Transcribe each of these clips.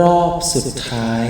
รอบสุดท้าย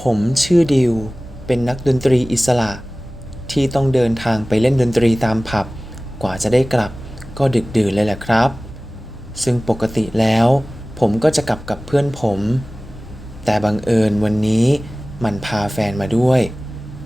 ผมชื่อดิว เป็นนักดนตรีอิสระ ที่ต้องเดินทางไปเล่นดนตรีตามผับ กว่าจะได้กลับก็ดึกดื่นเลยแหละครับ ซึ่งปกติแล้ว ผมก็จะกลับกับเพื่อนผม แต่บังเอิญวันนี้มันพาแฟนมาด้วย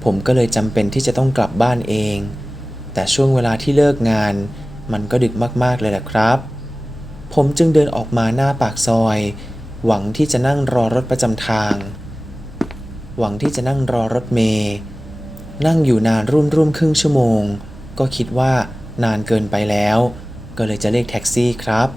ผมก็เลยจำเป็นที่จะต้องกลับบ้านเอง แต่ช่วงเวลาที่เลิกงาน มันก็ดึกมากๆเลยแหละครับ ผมจึงเดินออกมาหน้าปากซอย หวังที่จะนั่งรอรถประจำทาง หวังที่จะนั่งรอรถเมย์นั่งอยู่นานรุ่มรุ่มครึ่งชั่วโมง ก็คิดว่านานเกินไปแล้ว ก็เลยจะเรียกแท็กซี่ครับ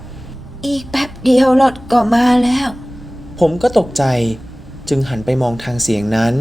อีกแป๊บเดียวรถก็มาแล้ว ผมก็ตกใจจึงหันไปมองทางเสียงนั้น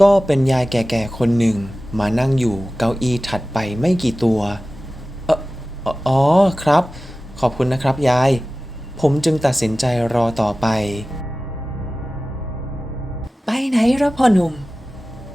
ก็เป็นยายแก่ๆคนหนึ่งมานั่งอยู่เก้าอี้ถัดไปไม่กี่ตัวเอ ออ๋ออ๋อครับ ขอบคุณนะครับยาย ผมจึงตัดสินใจรอต่อไป ไปไหนละพ่อหนุ่ม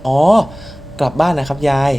อ๋อ กลับบ้านนะครับยาย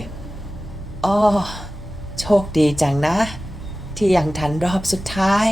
อ๋อ โชคดีจังนะ ที่ยังทันรอบสุดท้าย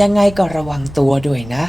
ยังไงก็ระวังตัวด้วยนะ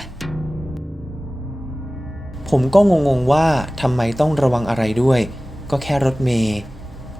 ผมก็งงๆว่าทำไมต้องระวังอะไรด้วย ก็แค่รถเมย์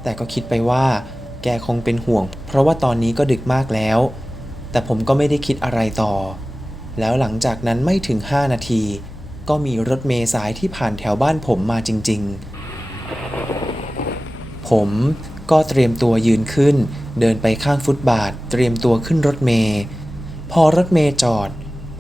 แต่ก็คิดไปว่า แกคงเป็นห่วง เพราะว่าตอนนี้ก็ดึกมากแล้ว แต่ผมก็ไม่ได้คิดอะไรต่อ แล้วหลังจากนั้นไม่ถึง 5 นาที ก็มีรถเมย์สายที่ผ่านแถวบ้านผมมาจริง ๆ ผมก็เตรียมตัวยืนขึ้น เดินไปข้างฟุตบาท เตรียมตัวขึ้นรถเมย์พอรถเมย์จอด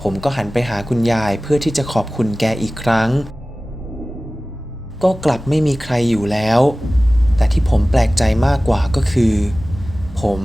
ผมก็หันไปหาคุณยายเพื่อที่จะขอบคุณแกอีกครั้ง ก็กลับไม่มีใครอยู่แล้ว แต่ที่ผมแปลกใจมากกว่าก็คือ ผม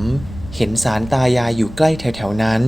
เห็นสารตายายอยู่ใกล้แถวๆนั้น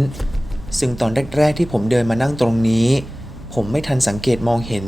ซึ่งตอนแรกๆที่ผมเดินมานั่งตรงนี้ ผมไม่ทันสังเกตมองเห็น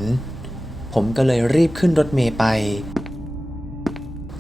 ผมก็เลยรีบขึ้นรถเมย์ไป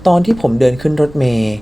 ตอนที่ผมเดินขึ้นรถเมย์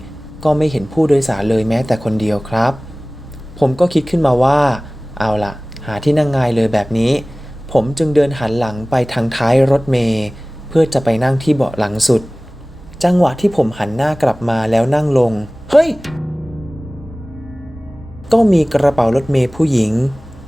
ก็ไม่เห็นผู้โดยสารเลยแม้แต่คนเดียวครับ ผมก็คิดขึ้นมาว่า เอาละหาที่นั่งง่ายเลยแบบนี้ ผมจึงเดินหันหลังไปทางท้ายรถเมย์เพื่อจะไปนั่งที่เบาะหลังสุด จังหวะที่ผมหันหน้ากลับมาแล้วนั่งลง เฮ้ย ก็มีกระเป๋ารถเมย์ผู้หญิง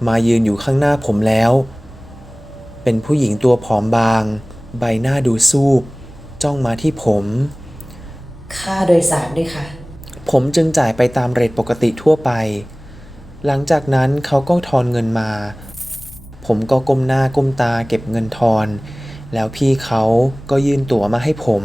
มายืนอยู่ข้างหน้าผมแล้ว เป็นผู้หญิงตัวผอมบาง ใบหน้าดูซูบ จ้องมาที่ผม ค่าโดยสารด้วยค่ะ ผมจึงจ่ายไปตามเรทปกติทั่วไป หลังจากนั้นเขาก็ทอนเงินมา ผมก็ก้มหน้าก้มตาเก็บเงินทอน แล้วพี่เขาก็ยื่นตั๋วมาให้ผม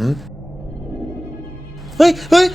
เฮ้ยเฮ้ย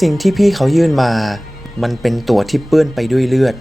สิ่งที่พี่เขายื่นมา มันเป็นตั๋วที่เปื้อนไปด้วยเลือด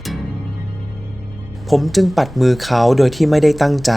ผมจึงปัดมือเขาโดยที่ไม่ได้ตั้งใจ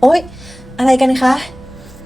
โอ๊ย อะไรกันคะ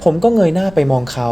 ผมก็เงยหน้าไปมองเขา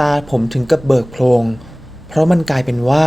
ตาผมถึงกับเบิกโพลงเพราะมันกลายเป็นว่า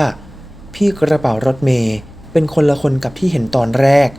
พี่กระเป๋ารถเมย์เป็นคนละคนกับที่เห็นตอนแรก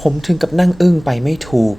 ผมถึงกับนั่งอึ้งไปไม่ถูก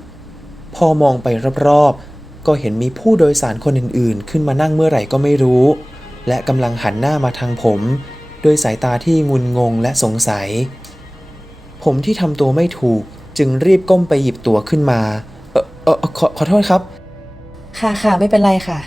พอมองไปรอบๆ ก็เห็นมีผู้โดยสารคนอื่นๆ ขึ้นมานั่งเมื่อไหร่ก็ไม่รู้ และกำลังหันหน้ามาทางผมด้วยสายตาที่งุนงงและสงสัย ผมที่ทำตัวไม่ถูกจึงรีบก้มไปหยิบตั๋วขึ้นมา เออเออขอขอโทษครับ ค่ะค่ะไม่เป็นไรค่ะ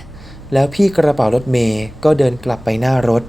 แล้วพี่กระเป๋ารถเมย์ก็เดินกลับไปหน้ารถ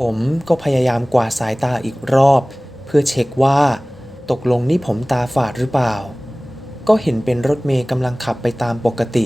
ผมก็พยายามกวาดสายตาอีกรอบ เพื่อเช็คว่า ตกลงนี่ผมตาฝาดหรือเปล่า ก็เห็นเป็นรถเมย์กำลังขับไปตามปกติ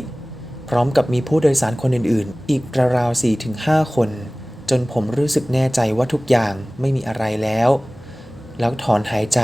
พร้อมกับมีผู้โดยสารคนอื่นๆ อีกราวๆ4-5คน จนผมรู้สึกแน่ใจว่าทุกอย่างไม่มีอะไรแล้ว แล้วถอนหายใจ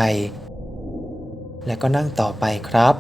และก็นั่งต่อไปครับ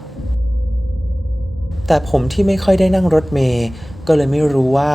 แต่ผมที่ไม่ค่อยได้นั่งรถเมย์ก็เลยไม่รู้ว่า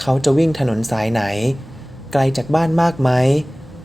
เขาจะวิ่งถนนสายไหน ไกลจากบ้านมากไหม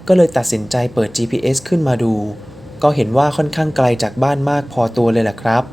ก็เลยตัดสินใจเปิด GPS ขึ้นมาดู ก็เห็นว่าค่อนข้างไกลจากบ้านมากพอตัวเลยแหละครับ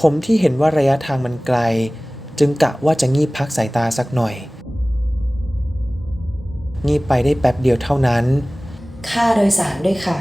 ผมที่เห็นว่าระยะทางมันไกล จึงกะว่าจะงีบพักสายตาสักหน่อย งีบไปได้แป๊บเดียวเท่านั้น ค่าโดยสารด้วยค่ะ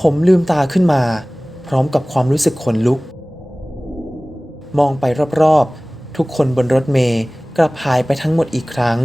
ผมลืมตาขึ้นมา พร้อมกับความรู้สึกขนลุก มองไปรอบๆ ทุกคนบนรถเมย์กลับหายไปทั้งหมดอีกครั้ง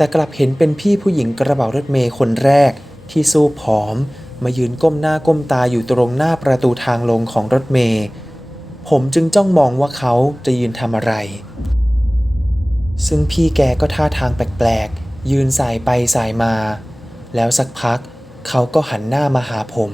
แต่กลับเห็นเป็นพี่ผู้หญิงกระเป๋ารถเมย์คนแรก ที่สู้ผอม มายืนก้มหน้าก้มตาอยู่ตรงหน้าประตูทางลงของรถเมย์ผมจึงจ้องมองว่าเขาจะยืนทำอะไร ซึ่งพี่แกก็ท่าทางแปลกๆ ยืนสายไปสายมา แล้วสักพัก เขาก็หันหน้ามาหาผม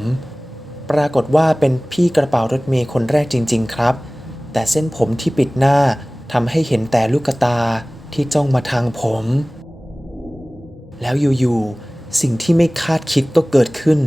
ปรากฏว่าเป็นพี่กระเป๋ารถเมย์คนแรกจริง ๆ ครับ แต่เส้นผมที่ปิดหน้าทำให้เห็นแต่ลูกตาที่จ้องมาทางผม แล้วอยู่ๆสิ่งที่ไม่คาดคิดก็เกิดขึ้น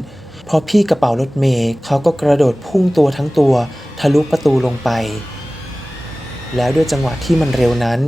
เพราะพี่กระเป๋ารถเมย์เขาก็กระโดดพุ่งตัวทั้งตัวทะลุประตูลงไป แล้วด้วยจังหวะที่มันเร็วนั้น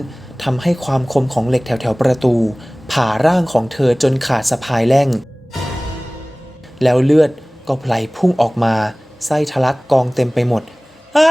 ทำให้ความคมของเหล็กแถวๆประตู ผ่าร่างของเธอจนขาดสะพายแล่ง แล้วเลือดก็ไหลพุ่งออกมาไส้ทะลักกองเต็มไปหมดอา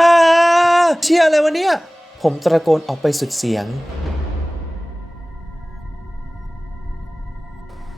เชี่ยอะไรวะเนี่ย ผมตะโกนออกไปสุดเสียง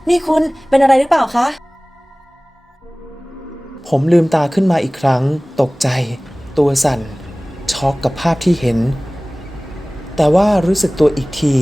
นี่คุณเป็นอะไรหรือเปล่าคะ ผมลืมตาขึ้นมาอีกครั้ง ตกใจ ตัวสั่น ช็อกกับภาพที่เห็น แต่ว่ารู้สึกตัวอีกที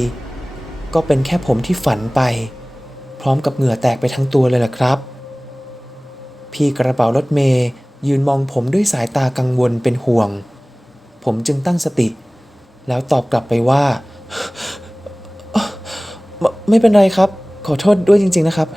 ก็เป็นแค่ผมที่ฝันไป พร้อมกับเหงื่อแตกไปทั้งตัวเลยล่ะครับ พี่กระเป๋ารถเมย์ยืนมองผมด้วยสายตากังวลเป็นห่วง ผมจึงตั้งสติ แล้วตอบกลับไปว่า ไม่ไม่เป็นไรครับ ขอโทษด้วยจริง ๆนะครับ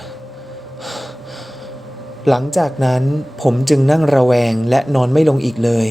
หลังจากนั้นผมจึงนั่งระแวงและนอนไม่ลงอีกเลย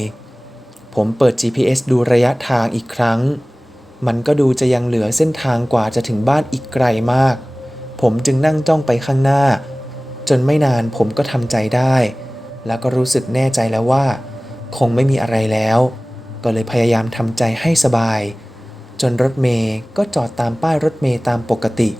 ผมเปิด GPS ดูระยะทางอีกครั้ง มันก็ดูจะยังเหลือเส้นทางกว่าจะถึงบ้านอีกไกลมาก ผมจึงนั่งจ้องไปข้างหน้า จนไม่นานผมก็ทำใจได้ แล้วก็รู้สึกแน่ใจแล้วว่า คงไม่มีอะไรแล้ว ก็เลยพยายามทำใจให้สบาย จนรถเมย์ก็จอดตามป้ายรถเมย์ตามปกติ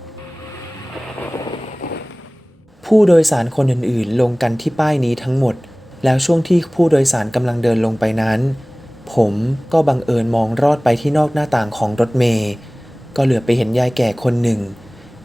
ผู้โดยสารคนอื่นๆ ลงกันที่ป้ายนี้ทั้งหมด แล้วช่วงที่ผู้โดยสารกำลังเดินลงไปนั้น ผมก็บังเอิญมองรอดไปที่นอกหน้าต่างของรถเมย์ก็เหลือไปเห็นยายแก่คนหนึ่ง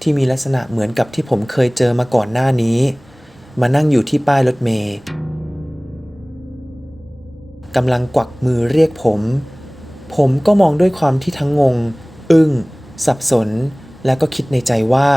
ที่มีลักษณะเหมือนกับที่ผมเคยเจอมาก่อนหน้านี้ มานั่งอยู่ที่ป้ายรถเมย์กำลังกวักมือเรียกผม ผมก็มองด้วยความที่ทั้งงง อึ้ง สับสน แล้วก็คิดในใจว่า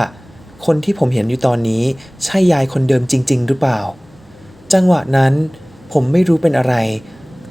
คนที่ผมเห็นอยู่ตอนนี้ใช่ยายคนเดิมจริง ๆ หรือเปล่า จังหวะนั้นผมไม่รู้เป็นอะไร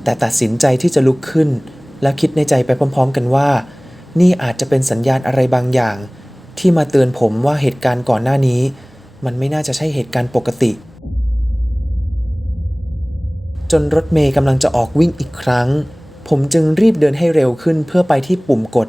แต่ตัดสินใจที่จะลุกขึ้น แล้วคิดในใจไปพร้อม ๆ กันว่า นี่อาจจะเป็นสัญญาณอะไรบางอย่าง ที่มาเตือนผมว่าเหตุการณ์ก่อนหน้านี้ มันไม่น่าจะใช่เหตุการณ์ปกติ จนรถเมย์กำลังจะออกวิ่งอีกครั้ง ผมจึงรีบเดินให้เร็วขึ้นเพื่อไปที่ปุ่มกด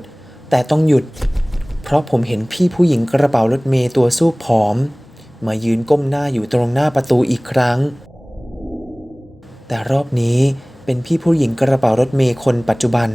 แต่ต้องหยุด เพราะผมเห็นพี่ผู้หญิงกระเป๋ารถเมย์ตัวสูบผอม มายืนก้มหน้าอยู่ตรงหน้าประตูอีกครั้ง แต่รอบนี้เป็นพี่ผู้หญิงกระเป๋ารถเมย์คนปัจจุบัน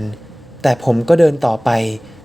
แต่ผมก็เดินต่อไป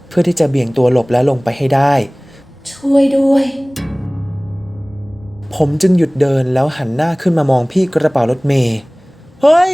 เพื่อที่จะเบี่ยงตัวหลบและลงไปให้ได้ ช่วยด้วย ผมจึงหยุดเดินแล้วหันหน้าขึ้นมามองพี่กระเป๋ารถเมย์เฮ้ย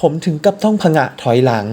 ผมถึงกับต้องผงะถอยหลัง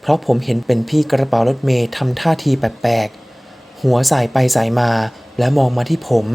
เพราะผมเห็นเป็นพี่กระเป๋ารถเมย์ทำท่าทีแปลกๆ หัวสายไปสายมาและมองมาที่ผม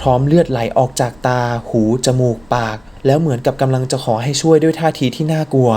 พร้อมเลือดไหลออกจากตา หู จมูก ปาก แล้วเหมือนกับกำลังจะขอให้ช่วยด้วยท่าทีที่น่ากลัว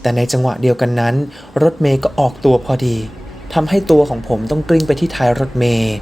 แต่ในจังหวะเดียวกันนั้น รถเมย์ก็ออกตัวพอดีทำให้ตัวของผมต้องกลิ้งไปที่ท้ายรถเมย์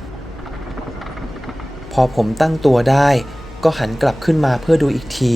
พอผมตั้งตัวได้ ก็หันกลับขึ้นมาเพื่อดูอีกที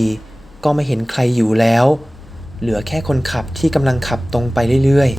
ก็ไม่เห็นใครอยู่แล้ว เหลือแค่คนขับที่กำลังขับตรงไปเรื่อย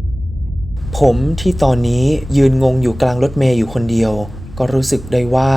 ๆ ผมที่ตอนนี้ยืนงงอยู่กลางรถเมย์อยู่คนเดียว ก็รู้สึกได้ว่า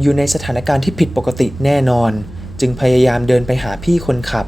อยู่ในสถานการณ์ที่ผิดปกติแน่นอน จึงพยายามเดินไปหาพี่คนขับ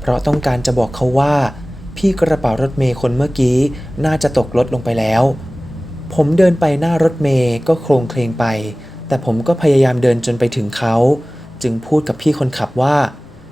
เพราะต้องการจะบอกเขาว่า พี่กระเป๋ารถเมย์คนเมื่อกี้น่าจะตกรถลงไปแล้ว ผมเดินไปหน้ารถเมย์ก็โครงเคลงไป แต่ผมก็พยายามเดินจนไปถึงเขา จึงพูดกับพี่คนขับว่า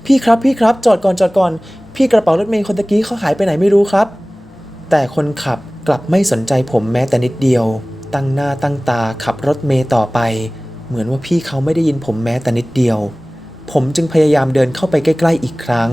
พี่ครับพี่ครับจอดก่อนจอดก่อน พี่กระเป๋ารถเมย์คนตะกี้เขาหายไปไหนไม่รู้ครับ แต่คนขับกลับไม่สนใจผมแม้แต่นิดเดียว ตั้งหน้าตั้งตาขับรถเมย์ต่อไป เหมือนว่าพี่เขาไม่ได้ยินผมแม้แต่นิดเดียว ผมจึงพยายามเดินเข้าไปใกล้ ๆ อีกครั้ง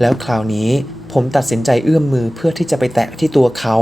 แล้วคราวนี้ผมตัดสินใจเอื้อมมือเพื่อที่จะไปแตะที่ตัวเขา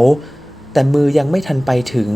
แต่มือยังไม่ทันไปถึง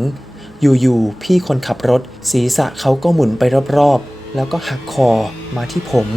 อยู่ๆพี่คนขับรถ ศีรษะเขาก็หมุนไปรอบๆ แล้วก็หักคอมาที่ผม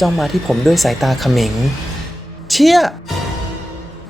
จ้องมาที่ผมด้วยสายตาเขม็ง เชี่ย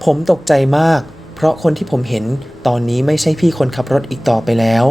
ผมตกใจมาก เพราะคนที่ผมเห็นตอนนี้ไม่ใช่พี่คนขับรถอีกต่อไปแล้ว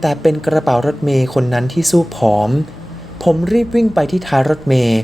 แต่เป็นกระเป๋ารถเมย์คนนั้นที่สู้ผอม ผมรีบวิ่งไปที่ท้ายรถเมย์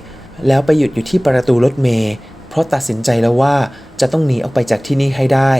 แล้วไปหยุดอยู่ที่ประตูรถเมย์เพราะตัดสินใจแล้วว่าจะต้องหนีออกไปจากที่นี่ให้ได้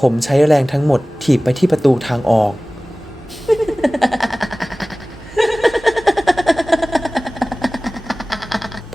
ผมใช้แรงทั้งหมดถีบไปที่ประตูทางออก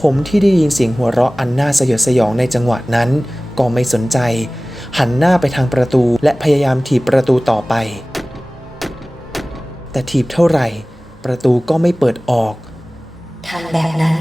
ผมที่ได้ยินเสียงหัวเราะอันน่าสยดสยองในจังหวะนั้น ก็ไม่สนใจ หันหน้าไปทางประตูและพยายามถีบประตูต่อไป แต่ถีบเท่าไหร่ ประตูก็ไม่เปิดออกทำแบบนั้น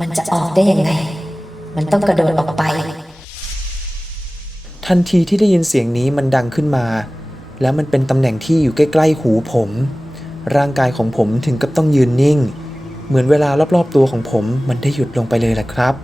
มันจะออกได้ยังไง มันต้องกระโดดออกไป ทันทีที่ได้ยินเสียงนี้มันดังขึ้นมา แล้วมันเป็นตำแหน่งที่อยู่ใกล้ๆหูผม ร่างกายของผมถึงกับต้องยืนนิ่ง เหมือนเวลารอบๆตัวของผมมันได้หยุดลงไปเลยแหละครับ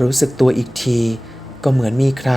รู้สึกตัวอีกที ก็เหมือนมีใคร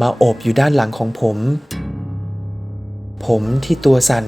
มาโอบอยู่ด้านหลังของผม ผมที่ตัวสั่น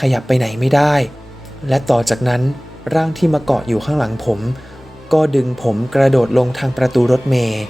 ขยับไปไหนไม่ได้ และต่อจากนั้นร่างที่มาเกาะอยู่ข้างหลังผม ก็ดึงผมกระโดดลงทางประตูรถเมล์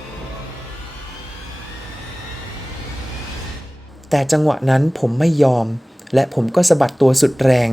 แต่จังหวะนั้นผมไม่ยอม และผมก็สะบัดตัวสุดแรง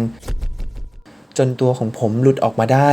จนตัวของผมหลุดออกมาได้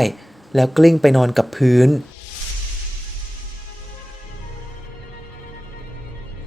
แล้วกลิ้งไปนอนกับพื้น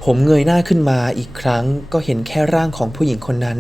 ผมเงยหน้าขึ้นมาอีกครั้งก็เห็นแค่ร่างของผู้หญิงคนนั้น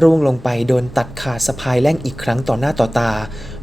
ร่วงลงไปโดนตัดขาดสะพายแล่งอีกครั้งต่อหน้าต่อตา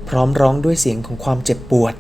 พร้อมร้องด้วยเสียงของความเจ็บปวด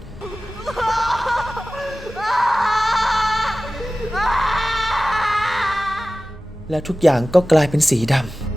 แล้วทุกอย่างก็กลายเป็นสีดำ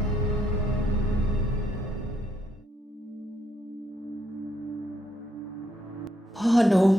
อหนุ่ม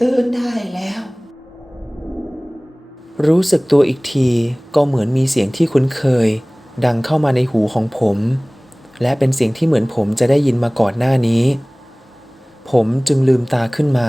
ตื่นได้แล้ว รู้สึกตัวอีกทีก็เหมือนมีเสียงที่คุ้นเคย ดังเข้ามาในหูของผม และเป็นเสียงที่เหมือนผมจะได้ยินมาก่อนหน้านี้ ผมจึงลืมตาขึ้นมา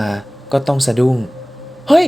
ก็ต้องสะดุ้ง เฮ้ย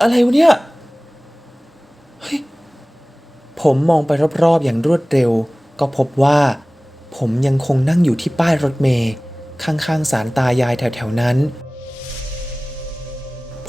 อะไรวะเนี่ยเฮ้ยผมมองไปรอบๆอย่างรวดเร็ว ก็พบว่า ผมยังคงนั่งอยู่ที่ป้ายรถเมล์ ข้างๆศาลตายายแถวๆนั้น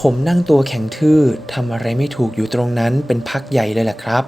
ผมนั่งตัวแข็งทื่อทำอะไรไม่ถูกอยู่ตรงนั้นเป็นพักใหญ่เลยแหละครับ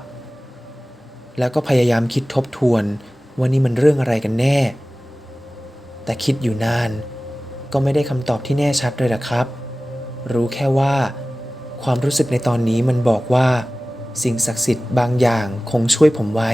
แล้วก็พยายามคิดทบทวนว่านี่มันเรื่องอะไรกันแน่ แต่คิดอยู่นาน ก็ไม่ได้คำตอบที่แน่ชัดเลยละครับ รู้แค่ว่า ความรู้สึกในตอนนี้มันบอกว่า สิ่งศักดิ์สิทธิ์บางอย่างคงช่วยผมไว้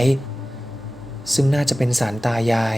ซึ่งน่าจะเป็นสารตายาย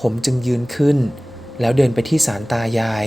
ผมจึงยืนขึ้น แล้วเดินไปที่สารตายาย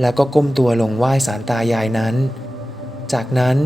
แล้วก็ก้มตัวลงไหว้สารตายายนั้น จากนั้น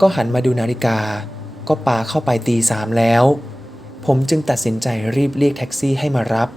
ก็หันมาดูนาฬิกา ก็ปาเข้าไปตีสามแล้ว ผมจึงตัดสินใจรีบเรียกแท็กซี่ให้มารับ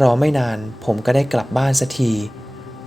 รอไม่นานผมก็ได้กลับบ้านสักที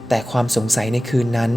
แต่ความสงสัยในคืนนั้น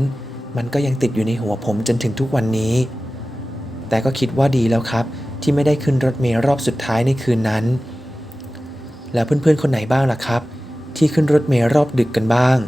มันก็ยังติดอยู่ในหัวผมจนถึงทุกวันนี้ แต่ก็คิดว่าดีแล้วครับ ที่ไม่ได้ขึ้นรถเมล์รอบสุดท้ายในคืนนั้น แล้วเพื่อนๆคนไหนบ้างล่ะครับ ที่ขึ้นรถเมล์รอบดึกกันบ้าง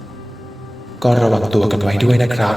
ก็ระวังตัวกันไว้ด้วยนะครับ